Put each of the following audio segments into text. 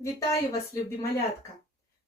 Вітаю вас, любі малятка!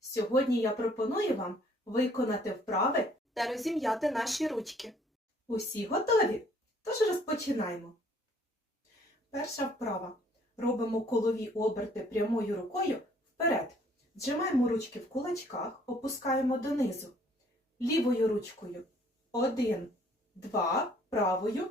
Сьогодні я пропоную вам виконати вправи та розім'яти наші ручки. Усі готові? Тож розпочинаємо. Перша вправа. Робимо колові оберти прямою рукою вперед. Зжимаємо ручки в кулачках, опускаємо донизу. Лівою ручкою. Один, два, правою,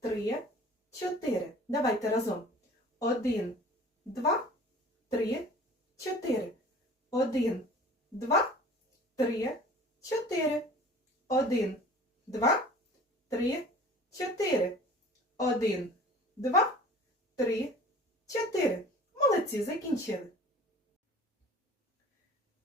три, чотири. Давайте разом. Один, два, три, чотири. Один, два, три, чотири. Один, два, три, чотири. Один, два, три, чотири. Молодці, закінчили.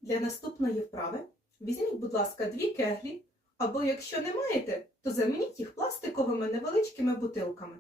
Для наступної вправи візьміть, будь ласка, дві кеглі, або якщо не маєте, то замініть їх пластиковими невеличкими бутилками.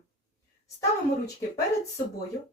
Ставимо ручки перед собою.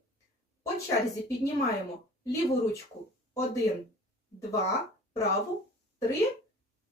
По черзі піднімаємо ліву ручку 1, 2, праву, 3,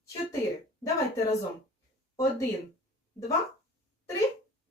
4. Давайте разом. 1, 2, 3,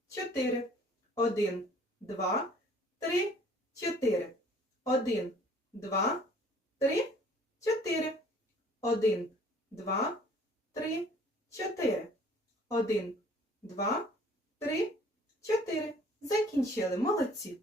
4. 1, 2, 3, 4. 1, 2, 3, 4. 1, 2, 3, 4. 1, 2, 3, 4. Закінчили. Молодці.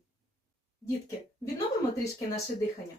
Дітки, відновимо трішки наше дихання.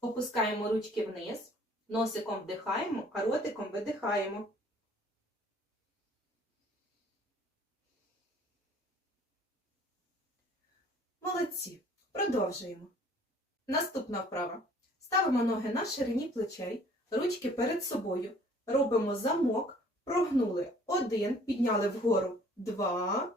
Опускаємо ручки вниз, носиком вдихаємо, а ротиком видихаємо. Молодці. Продовжуємо. Наступна вправа. Ставимо ноги на ширині плечей, ручки перед собою. Робимо замок, прогнули один, підняли вгору два,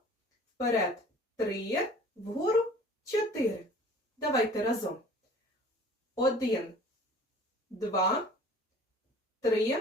вперед три, вгору чотири. Давайте разом. Один, два, три,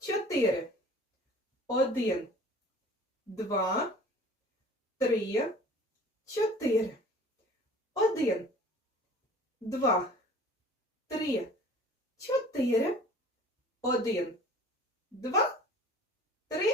чотири. Один, два, три, чотири. Один, два, три, чотири. Один, два, три,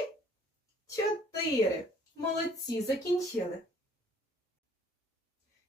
чотири. Молодці, закінчили.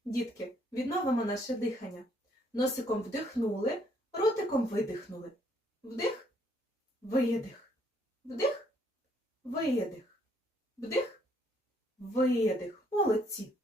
Дітки, відновимо наше дихання. Носиком вдихнули, ротиком видихнули. Вдих, видих. Вдих, видих. Вдих, видих. Молодці.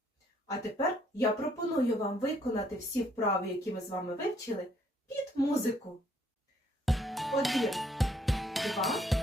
А тепер я пропоную вам виконати всі вправи, які ми з вами вивчили, під музику. Один, два,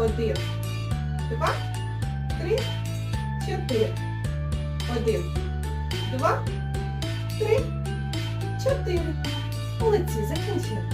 Один, два, три, чотири. Один, два, три, чотири. Молодці, закінчили.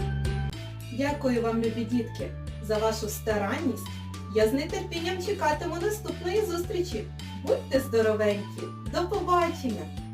Дякую вам, любі дітки, за вашу старанність. Я з нетерпінням чекатиму наступної зустрічі. Будьте здоровенькі! До побачення!